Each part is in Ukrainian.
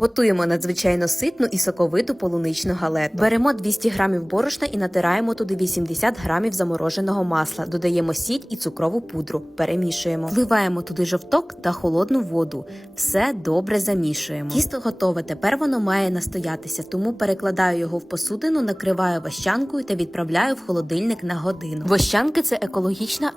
Готуємо надзвичайно ситну і соковиту полуничну галету. Беремо 200 грамів борошна і натираємо туди 80 грамів замороженого масла. Додаємо сіль і цукрову пудру. Перемішуємо. Вливаємо туди жовток та холодну воду. Все добре замішуємо. Тісто готове. Тепер воно має настоятися, тому перекладаю його в посудину, накриваю вощанкою та відправляю в холодильник на годину. Вощанки це екологічна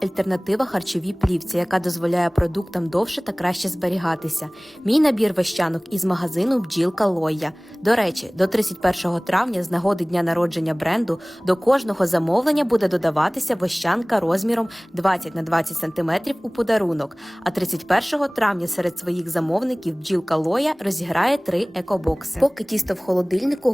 альтернатива харчовій плівці, яка дозволяє продуктам довше та краще зберігатися. Мій набір вощанок із магазину Бджілка Лоя. До речі, до 31 травня з нагоди дня народження бренду до кожного замовлення буде додаватися вощанка розміром 20 на 20 см у подарунок. А 31 травня серед своїх замовників Бджілка Лоя розіграє три екобокси. Поки тісто в холодильнику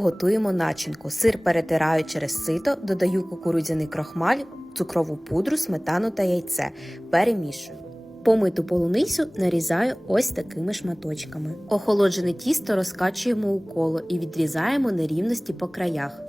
готуємо начинку. Сир перетираю через сито, додаю кукурудзяний крохмаль, цукрову пудру, сметану та яйце. Перемішую. Помиту полуницю нарізаю ось такими шматочками. Охолоджене тісто розкачуємо у коло і відрізаємо нерівності по краях.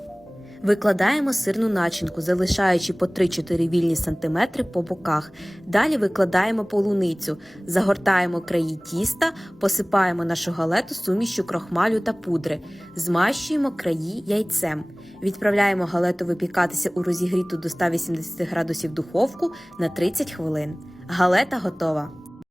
Викладаємо сирну начинку, залишаючи по 3-4 вільні сантиметри по боках. Далі викладаємо полуницю, загортаємо краї тіста, посипаємо нашу галету сумішю крохмалю та пудри, змащуємо краї яйцем. Відправляємо галету випікатися у розігріту до 180 градусів духовку на 30 хвилин. Галета готова.